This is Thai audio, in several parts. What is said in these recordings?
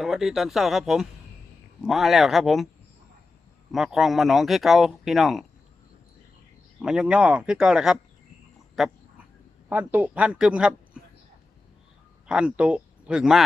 สวัสดีตอนเช้าครับผม มาแล้วครับผม มาคลองมาหนองคือเก่าพี่น้อง มายกย่อคือเก่าแหละครับ กับพันตุพันกึมครับ พันตุพึ่งมา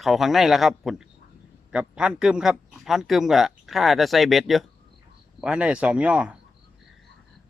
เข่าข้างในแล้วครับผุนกับพันกึมครับพันกึมกับข้าจะใส่เบ็ดอยู่ว่าได้สอมย่อ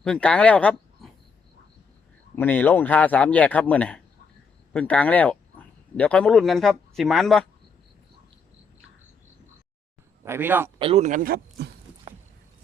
พึ่งกลางแล้วครับมื่อนี้ลงคาสามแยกครับมื่อนี้พึ่งกลางแล้ว เดี๋ยวค่อยมาลุ้นกันครับสิมันปะ ไปพี่น้องไปรุ่นกันครับ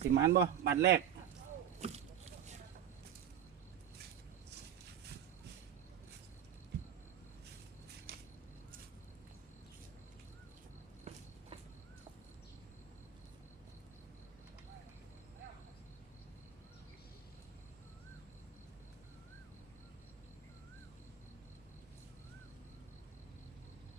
สิมันบ่บัตรแรก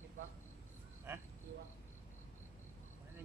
คิดว่าฮะคิดว่า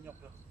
ไม่ได้ยกเลย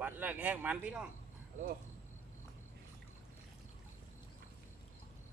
วัดแรกแห้งมันพี่น้องฮัลโหล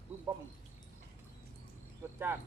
บึ้มบ้อมจุดจ้าน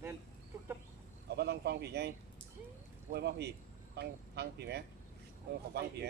เล่นจุ๊บจุ๊บเอามาต้องฟังผีไงอวยมาผีฟังฟังผีไหมเออขอฟังผีไหม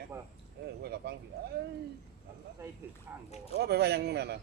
เอออวยกับฟังผีเอ้ยใส่ถือข้างโบโอ้ไปไปยังนั่นน่ะ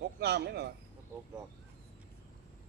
ตกน้ำนี่น่ะก็ตกดอกท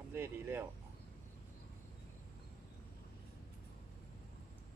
ำเล่ดีแล้ว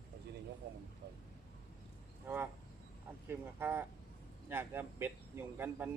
เอาทีนี้ยกหัวมันไปแต่ว่า อันคืมกับข้าอยากจะเบ็ดหยุ่งกันปัน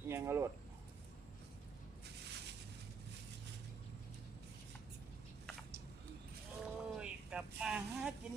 เอียงกระโดดโอ้ย กลับมาหากิน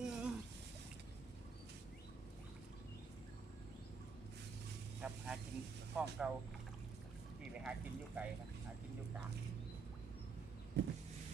กลับหากินข้องเก่าที่ไปหากินอยู่ไกลนะหากินอยู่กลาง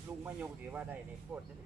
ลุงไม่ยกถือว่าได้ในโคตรจะได้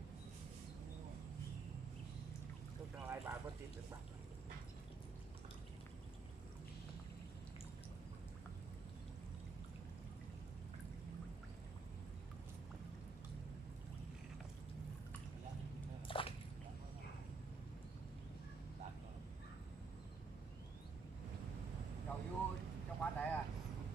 ลูกตั้งหลายบาทก็ติดเป็นบาท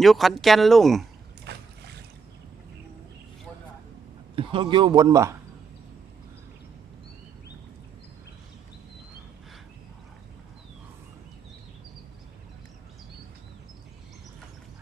อยู่ขอนแก่นลุง บนอะ ลุงอยู่บนบ่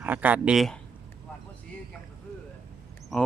อากาศดีจังหวัดพุทธศรีแกงกระพือโอ้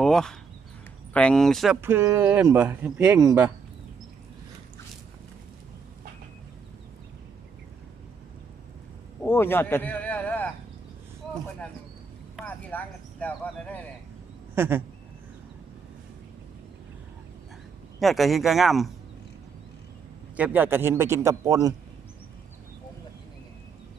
แกว่งเสื้อเพื่อนบ่เพ่งบ่โอ้ยอดกันเร็วๆเร็วๆเร็วๆโอ้คนนั้นมาที่หลังแล้วก็ได้เลย ยอดกระถินก็งามเก็บยอดกระถินไปกินกับปนผมกับที่นี่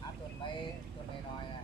หาต้นไม้ต้นน้อยๆนะ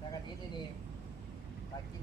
แล้วก็ที่นี่นี่ไปกิน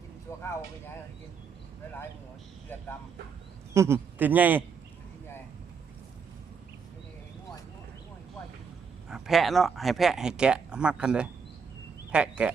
กินชัวข้าวไปไงกินหลายๆหมูเลือดดำติดไงกินไงนี่ง่วยง่วยง่วยง่วยกินแพะเนาะให้แพะให้แกะมักกันเลยแพะแกะ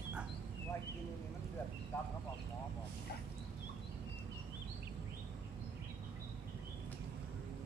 ง่วยกินนี่มันเลือดดำเขาบอกหมอบอก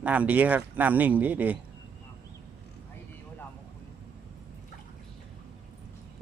น้ำดีครับน้ำนิ่งดีดีไอ้ดีว่าดำของคุณ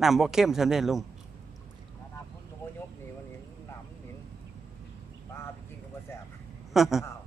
น้ำบ่เข้มสำเร็จลุงถ้าน้ำพุ่นโบยกนี่มันเห็นน้ำมันเหม็นปลาไปกินกับปลาแสบอ้าว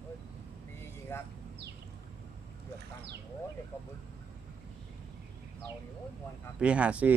เฮ้ยดีจริงครับเลือกตั้งอันโอ้ยเด็กกระบุญเขานี่โอ้ยมวนครับปีหาซี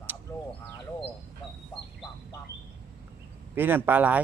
สามโลห้าโลปักปักปักปัก ปีนั้นปลาหลาย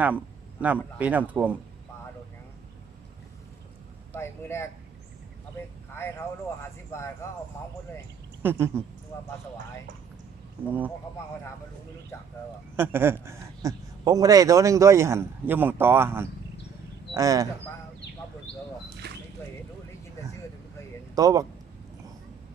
น้ำน้ำปีน้ำท่วม ปลาโดนหยังใส่มือแรกเอาไปขายให้เขาโลห้าสิบบาทเขาเอาเหมาหมดเลยคือว่าปลาสวายอืมเพราะเขามาเขาถามมาลุงไม่รู้จักเขาอะผมก็ได้ตัวหนึ่งตัวอยู่หันอยู่หมองต่อหันเออรู้จักปลาปลาบนเขาบอกไม่เคยเห็นรู้ได้ยินแต่ชื่อแต่ไม่เคยเห็นตัวบัก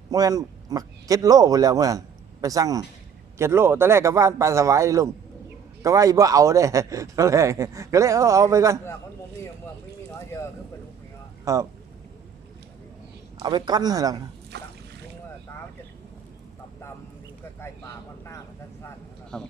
เมื่อนั้นบักเจ็ดโลพุ่นแล้วเมื่อนั้นไปสั่งเจ็ดโลตอนแรกกับว่านปลาสวายนี่ลุง ก็ว่าอีบ่เอาเด้ตอนแรกก็เลยเอาเอาไปก่อนเมืองมันบ่มีเมืองไม่มีน้อยเดียวคือเป็นลูกเมียครับ เอาไปก้อนหนล่ะลุงว่าตาจะดำๆอยู่ใกล้ๆปากมันหน้ามันสั้นๆนะครับ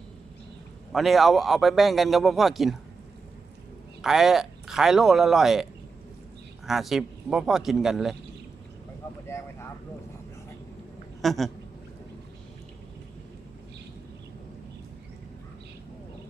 วันนี้เอาเอาไปแบ่งกันกับพ่อกินขายขายโลละร้อยห้าสิบบ่พอกินกันเลยไปเข้าแดงไปถามลูก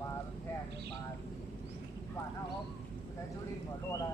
ปลาแท้เนี่ยปลาปลาเท่าในชุรินทร์หมดโลละ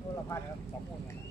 โลละพันครับสองมูลเนี่ยนะ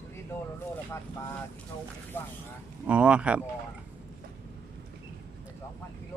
ชุรินทร์โลละโลละพันปลาที่เขาว่างนะอ๋อครับบ่อน่ะไปสองพันกิโล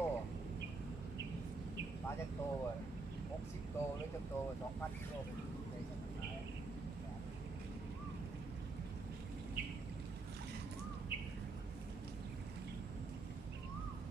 ปลาจะโตหกสิบโตหรือจะโตสองพันกิโลเป็นในสมัยไหน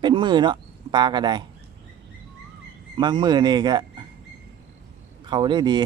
เป็นมือเนาะปลากระไดบางมือนี่ก็เขาได้ดี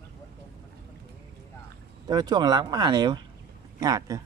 มันฝนตกมันมันถึงนี่นะ แต่ว่าช่วงหลังมาเนี่ยยากเลย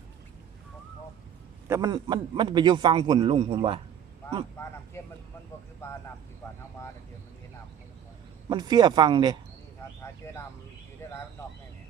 แต่มันมันมันไปอยู่ฟังผุนลุงผมว่าปลาปลาน้ำเค็มมันมันก็คือปลาน้ำที่บ้านเฮามาแต่เดี๋ยวมันมีน้ำให้มันหมดมันเฟี้ยฟังเด้อันนี้ถ้าถ้าเจอน้ำอยู่ได้หลายมันนอกแน่เนี่ย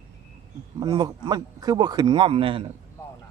มันบ่มันคือบ่ขึ้นง่อมเนี่ยมันเมาน้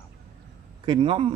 ขึ้นง่อมำ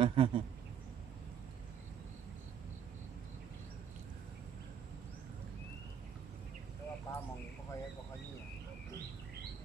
แต่ว่าปลามองบ่ค่อยบ่ค่อยมี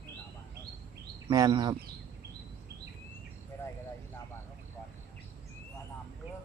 นี่หน้าบ้านเขาน่ะ แมนครับไม่ได้ก็ได้ที่นาบานเขาก่อนว่าน้ำเยอะ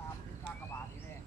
น้ำที่กากระบาดนี่เนี่ย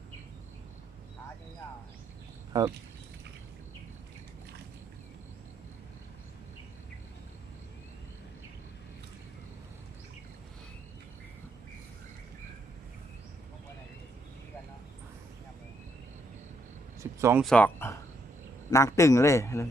ขาเยาวๆครับสิบสองศอกนางตึงเลยเลย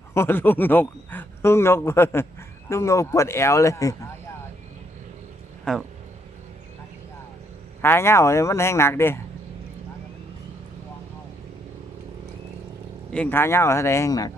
โอ้ ลุงนก ลุงนกลุงนกปวดแอวเลย ครับหาเงาเนี่ยมันแห้งหนักดิยิ่งขาเงาเท่าใดแห้งหนัก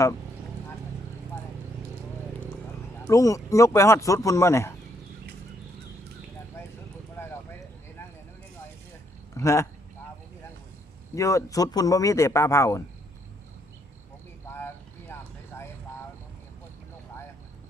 ครับลุงยกไปฮอดสุดพุ่นบ่เนี่ย นะอยู่สุดพุ่นบ่มีแต่ปลาเผาน่ะ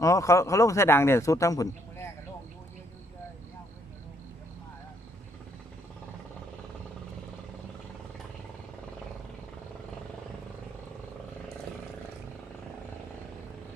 อ๋อเขาเขาลงใส่ดังเนี่ยสุดทั้งพุ่น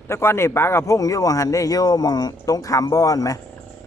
แต่ก่อนนี่ปลากระพงอยู่บางหันได้อยู่หมองตรงขามบอนไหม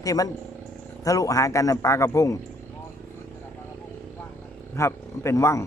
ที่มันทะลุหากันน่ะปลากระพง ครับ มันเป็นว่าง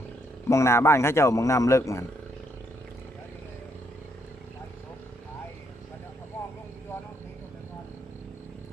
มองหน้าบ้านเขาเจ้ามองน้ำเลิกมัน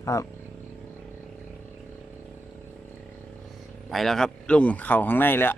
ครับ ไปแล้วครับ ลุงเข่าข้างในแล้ว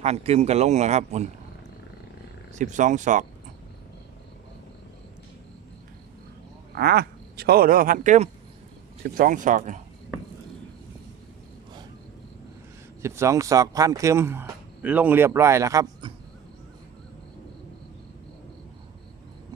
ผ่านกึมกันลงแล้วครับคุณสิบสองศอกอะ โชว์เด้อพันเกึมสิบสองศอกสิบสองศอกพันเกึมลงเรียบร้อยแล้วครับ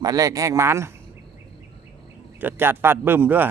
บัตรแรกแหกมันจะจัดปัดบึ้มด้วย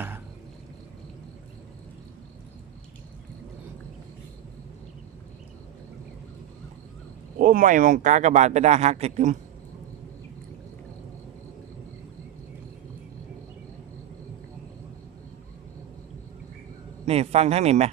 โอ้ไม่มองกากระบาดไปได้หักเทกึม นี่ฟังทั้งนี้ไหม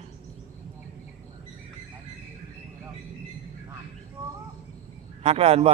หักแล้วอันบ่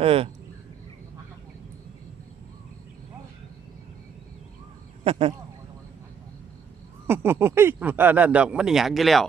เออโอ้ยว่านั่นดอกมันนี่หักกี่แล้ว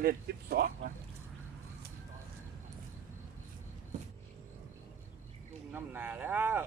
เล็ดสิบสองลุง น้ำหนาแล้ว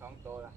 สองตัวละ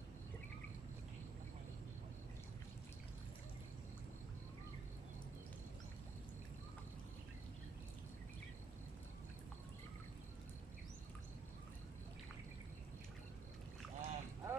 เอา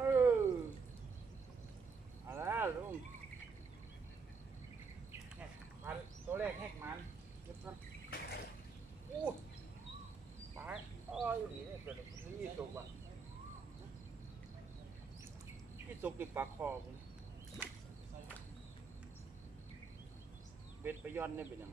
เอาแล้วลุง สุกดิปลาคอพุ่นเบ็ดไปย้อนนี่เป็นยัง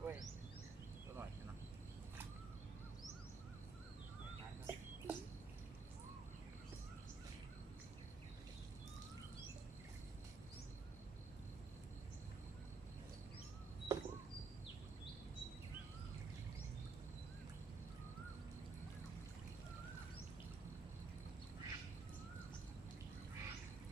เว้ยตัวหน่อยนะ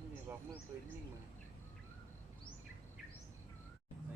นี่ บอกมือปืนยิงมือ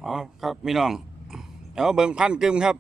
อ๋อครับพี่น้องเอาเบิ่งพันกึมครับ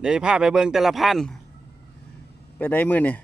เดี๋ยวพาไปเบิ่งแต่ละพันไปได้มือนี่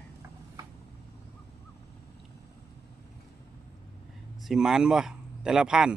สิมันบ่แต่ละพัน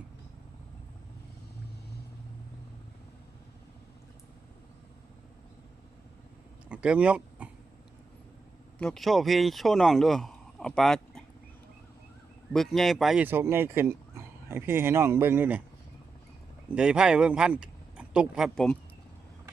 เกิมยก ยกโชว์พี่โชว์น้องดูเอาปลา บึกใหญ่ปลายี่สกใหญ่ขึ้น ให้พี่ให้น้องเบิ้งด้วยเนี่เดี๋ยวไพ่เบิ้งพันตุกครับผม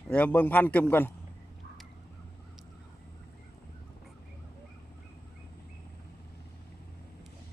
เดี๋ยวเบิ้งพันกึมก่อน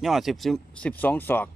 ย่อสิบสิบสองศอก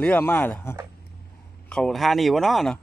เรือมาเหรอเขาทานี่วะเนาะเนาะ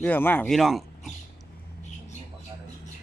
เรือมากพี่น้อง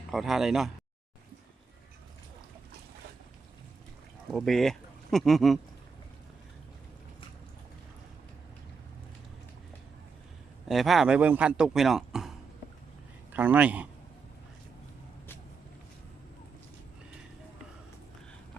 เขาท่าอะไรเนาะโบเบไอ้ผ้าไปเบิ้งพันตุกพี่น้องข้างใน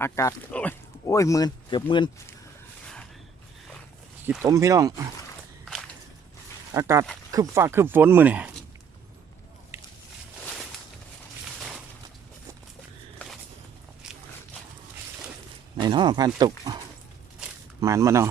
อากาศ โอ้ยอยมื่นเกือบมื่นกิดตมพี่น้อง อากาศคืบฟ้าคืบฝนมือนี่ไเนาะพันตุกหมันมาเนาะ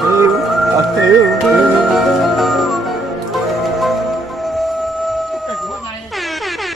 เอ้ยเอาเอ้ยเอ้ย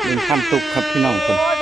เป็นพันตุกครับพี่น้องคน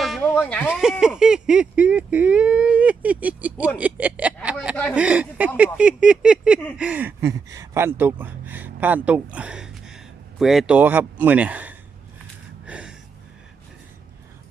โอ้ยจะสิมาว่าหยังพุ่นหาไปได้ที่ต้องบอกพันตุกพันตุก เปื่อยโตครับ มือเนี่ย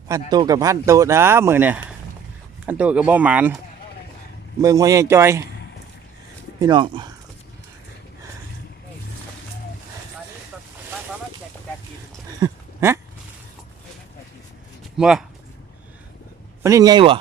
พันตุกกับพันตุนะมือเนี่ยพันตุกกับบ่หมานเมืองพ่อใหญ่จอย พี่น้องฮะบ่ วันนี้ไงบ่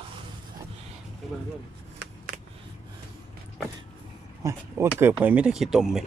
โอ้เกิดไปไม่ได้ขี้ตมเลย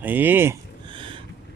เฮ้ย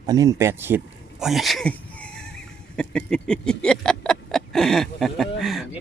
อันนี้แปดขีดโอ้ย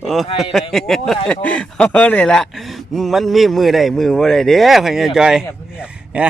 โอ้ยไทยเนี่ละมันมีมือใดมือบ่ได้เด้อพญาจอยเงีบเงียบนะ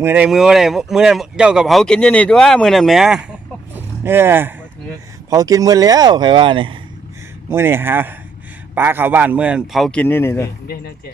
มือใดมือบ่ได้มือนั้นเจ้ากับเผากินอยู่นี่ตัวมือนั้นแหมเออบ่ถือ เผากินมื้อแล้วใครว่านี่มื้อนี้หาปลาเข้าบ้านมื้อนั้นเผากินนี่นี่เด้อเด้นะเจ๊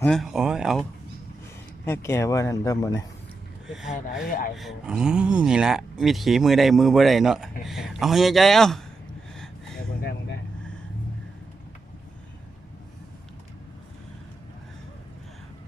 เฮ้ยโอ้ยเอาแม่แก่ว่านั่นเด้อมื้อนี้คือไทยไหนไอ้โหอืมนี่ละวิถีมือใดมือบ่ได้เนาะเอาใหญ่ใจเอาได้มึงได้มึงได้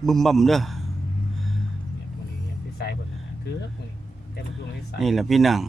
บึมบ่มเด้อเนี่ยพวกนี้เนี่ยที่สายบนคือพวกนี้แต่มันคือที่สายนี่แหละพี่น้อง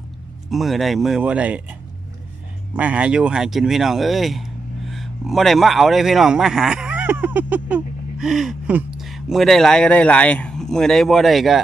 มือได้มือบ่ได้ มาหาอยู่หากินพี่น้อง เอ้ยบ่ได้มาเอาได้พี่น้องมาหา มือได้หลายก็ได้หลาย มือได้บ่ได้ก็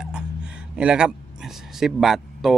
นี่แหละครับสิบบาทโต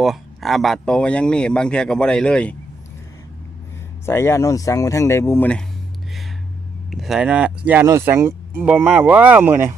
ห้าบาทโตก็ยังมีบางเทียก็บ่ได้เลยสายยาโนนสั่งมาทั้งใดบูมือนี่สายนะยาโนนสั่งบ่มาบ่มือนี่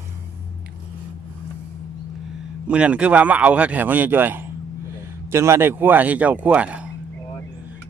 มือนั่นคือว่ามาเอาคักแถมพ่อใหญ่จ้อยจนว่าได้ขั้วที่เจ้าขั้วนะ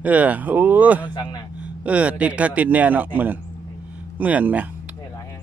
เออโอ้โดนสั่งน่ะเออ ติดคักติดแน่เนาะมือนั้นเหมือนไหมได้หลายแห่ง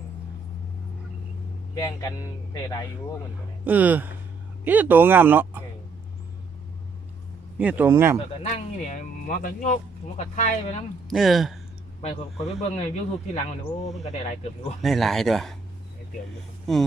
แบ่งกันได้หลายอยู่เหมือนกันเลยเออพี่ตัวงามเนาะเออนี่ตัวงามแล้วก็นั่งอยู่เนี่ยหมอก็ยกหมอก็ไทยไปนํเออไปคนคนไปเบิ่งใน YouTube ที่หลังมันโอ้มันก็ได้หลายเติบอยู่ได้หลายตัวได้เติบอยู่อืม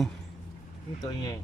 มันตัวใหญ่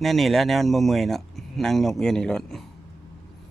แน่นี่แหล้วแนวมันบ่เมื่อยเนาะนั่งยกอยู่ในรถ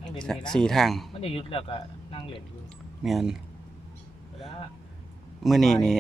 นั่งเล่นสนี่นะสี่ทางมันได้หยุดแล้วก็นั่งเล่นอยู่แม่นแล้วมื้อนี้นี่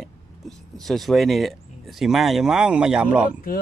สวยๆนี่สิมาอยู่มั้งมายามรอบคือ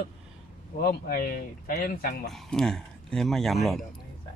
ว่าไอ้ใช้สั่งบ่อ่าเลยมายามรอบไม่ใส่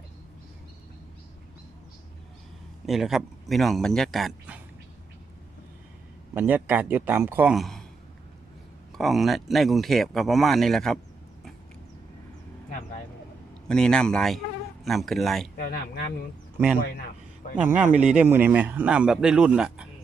นี่แหละครับพี่น้องบรรยากาศ บรรยากาศอยู่ตามคลองคลองในในกรุงเทพก็ประมาณนี้แหละครับน้ำไหลายวันนี้น้ำลาย น้ำขึ้นลายแต่น้ำงามอยู่แม่นปล่อยน้ำปล่อยน้ำงามมิลีได้มือนี่แม่น้ำแบบได้รุ่นอะอืม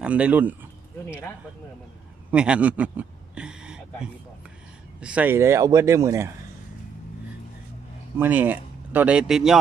น้ำได้รุ่นอยู่นี่ละเบิดมือมันแม่น อากาศดีก่อนใส่ได้เอาเบิดได้มือเนี่ยมือนี่ตัวใดติดย่อ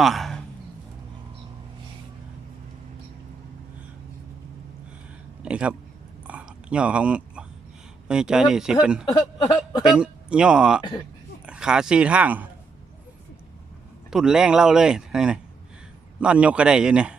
นี่ครับย่อของพระเจ้านี่สิเป็น เป็นย่อขาสี่ทาง ทุนแรงเล่าเลยนี่นี่นอนยกก็ได้อยังเนี่ย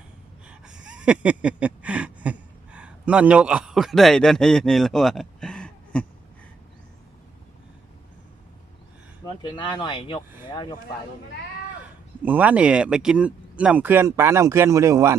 นอนยกเอาก็ได้เดินในอยู่นี่แล้วว่านอนถึงหน้าหน่อยยกแล้วยกไปอยู่นี่มื่อวานนี่ไปกินน้ำเขื่อนปลาน้ำเขื่อนมื้อนี้มื่อวาน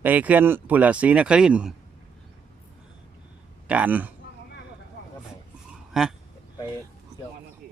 ไปเขื่อนพุละศรีนครินทร์การฮะไปเที่ยวมันพี่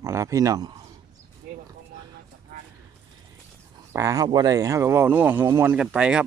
เอาละพี่น้อง เรียกว่าของมันมาสะพาน ปลาเฮาบ่ได้เฮาก็เว้านัวหัวมวนกันไปครับ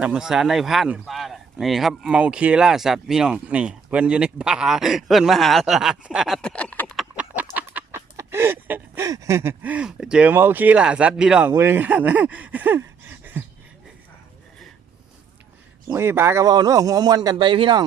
นำสารในพันปลาแหละนี่ครับ เมาคีล่าสัตว์พี่น้องนี่ เพิ่นอยู่ในป่าเพิ่นมาหาลาสัตว์เจอเมาคีล่าสัตว์พี่น้องมือกันมุ้ยปลากระบอกนัวหัวมวนกันไปพี่น้อง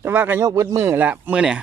แต่ว่ากันยกเบิดมือละมือเนี่ย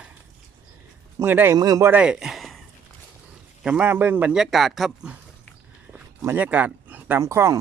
มือได้มือบ่ได้ ก็มาเบิ่งบรรยากาศครับ บรรยากาศตามคลอง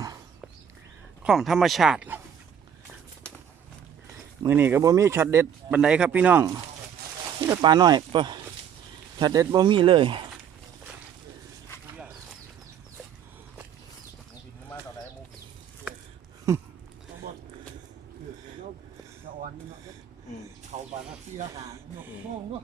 คลองธรรมชาติ มือนี่ก็บ่มีช็อตเด็ดบันไดครับพี่น้องนี่อปลาหน่อยปะช็อตเด็ดบมีเลยนมูจะอ่อนนี่เนาะเขาบานที่ละหา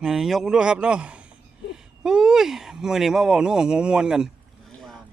งยยกด้วยครับเนาะ อุ้ยมือนี่มาเว้านัวหัวมวนกัน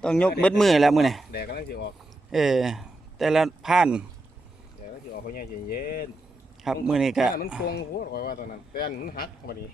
ต้องยกเบิดมือแล้วมือนี่แดดกำลังสิออก เออ แต่ละพันแดดกำลังสิออกเพราะเนี่ยเย็นครับมือนี่ก็มันฟงหัวคอยว่าตอนนั้นแต่อันมันหักวันนี้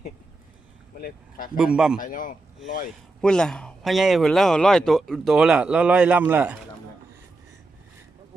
มันเลยขาดบึ้มบั่มขายย่องลอยพุ่นละพญายพุ่นแล้วร้อยตัวโตละแล้วร้อยลำละไปลำเลย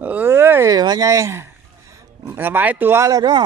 เอ้ยพญายสบายตัวแล้วเนาะ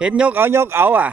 เห็นยกเอายกเอาอะ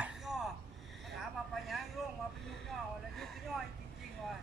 ถามมาไปยังร่วงมาเป็นยุกย่ออะไรยุกย่อยจริงๆว่ะ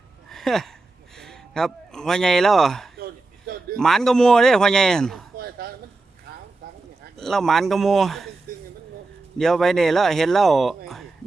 ครับพญายแล้วเจ้าเจ้าดึงหมานก็มัวเด้พญายปล่อยตามันขาวตามันหักแล้วหมานก็มัวตึงๆมันงงเดี๋ยวไปนี่แล้วเห็นแล้ว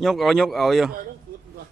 ยกเอายกเอาอยู่ปล่อยลงสุดบ่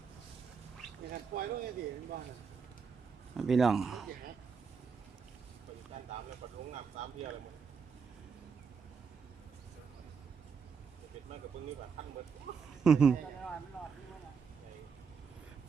นี่ครับปล่อยลงอย่างนี้มันบ่น่ะพี่น้องมันสิหักเป็นการตามแล้วปัดลงน้ำตามเพียเลยหมดเป็ดมากกับเพิ่งนี่แบบขั้นเบิด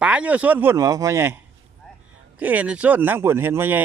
ป๋าอยู่ส่วนพุ่นวะพ่อใหญ่ คือเห็นส่วนทั้งพุ่นเห็นพ่อใหญ่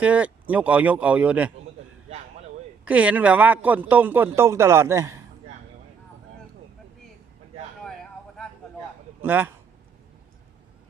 คือยกเอายกเอาอยู่เด้มันก็ย่างมาเลยเว้ยคือเห็นแบบว่าก้นตรงก้นตรงตลอดเด้มันย่างเลยเว้ยมันมีมันย่างหน่อยเอากระทันมาลอยนะ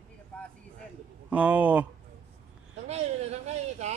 นี่ปลาซีเส้นโอ้ทางในเลยทางในจ้า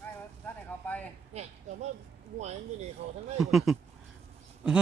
ให้ท่านให้เขาไปเนี่ยแต่ว่าหวยมันอยู่นี่เขาทางในหมด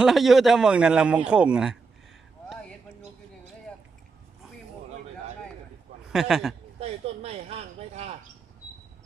เราอยู่แต่เมืองนั่นละเมองโค้งนะเห็นมันอยู่กินหนึ่งเลยมีหมูอยู่แล้วไงใต้ต้นไม้ห้างไม่ท่า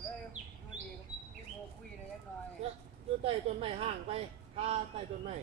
เลยดูดีมีหมูคุยเลยหน่อยอยู่ใต้ต้นไม้ห้างไปท่าใต้ต้นไม้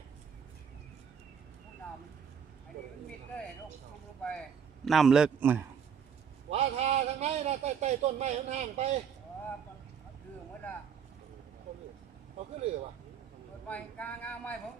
ผู้นำอันนี้มิดเลยลงลงไปน้ำเลิกมาว่าท่าทางในนะใต้ใต้ต้นไม้มันห่างไปเออคือเมื่อละเขาขึ้นเหลือวะต้นไม้กางาไม้ผม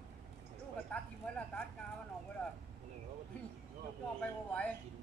ลูกก็ตัดที่เมื่อละตัดกามันออกเมื่อละยกไปบ่ไหวตัดกาถึงละ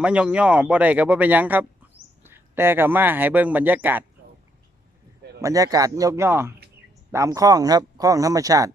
มายกย่อบ่ได้ก็บ่เป็นยังครับ แต่ก็มาให้เบิ่งบรรยากาศ บรรยากาศยกย่อตามคลองครับคลองธรรมชาติ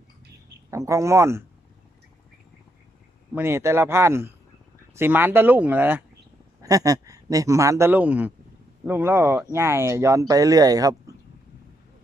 ตามคลองม่อนมื้อนี้แต่ละพันสิหมานตะลุ่งอะไรนะนี่มานตะลุ่งลุงล่อง่ายย้อนไปเรื่อยครับ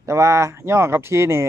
แต่ว่าย่อกับทีนี่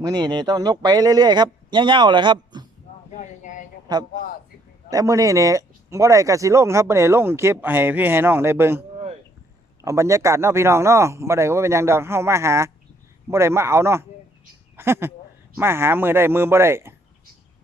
มื้อนี้นี่ต้องยกไปเรื่อยๆครับเงี้ยวๆแหละครับย่อยยังไงยกครับ แต่มื้อนี้นี่ บ่ได้กสิลงครับมื้อนี้ลงคลิปให้พี่ให้น้องได้เบิ่งเอาบรรยากาศเนาะพี่น้องเนาะบ่ได้ก็บ่เป็นหยังดอกเฮามาหาบ่ได้มาเอาเนาะ มาหามือได้มือบ่ได้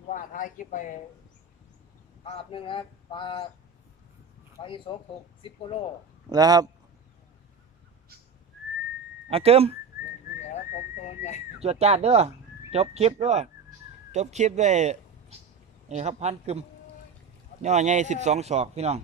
ว่าถ่ายคลิปไปภาพหนึงนะปลาปลาอีโซกถูกสิบกิโลแล้วครับอาเกิมเหลือตรงตัวใหญ่จวดจ้าดเด้อจบคลิปเด้อจบคลิปด้วยนี่ครับพันกึม ย่อใหญ่12ศอกพี่น้อง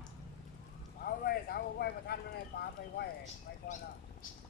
เอาไว้สาไว้ประทันอะไรปลาไปไว้ไปก่อนแล้ว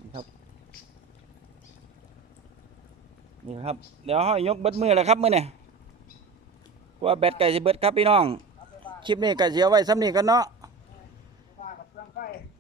นี่ครับ นี่ครับ เดี๋ยวเฮายกเบิดมือแล้วครับมื้อนี้ว่าแบตไก่สิเบิดครับพี่น้องคลิปนี้ก็สิเอาไว้ซ้ำนี้กันเนาะว่ากับเครื่องไฟ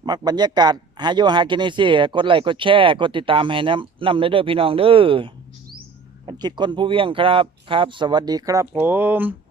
มักบรรยากาศหายู่หากินนี่สิกดไลค์กดแชร์กดติดตามให้น้ำนำเด้อพี่น้องเด้อกันคิดคนผู้เวียงครับ ครับ สวัสดีครับผม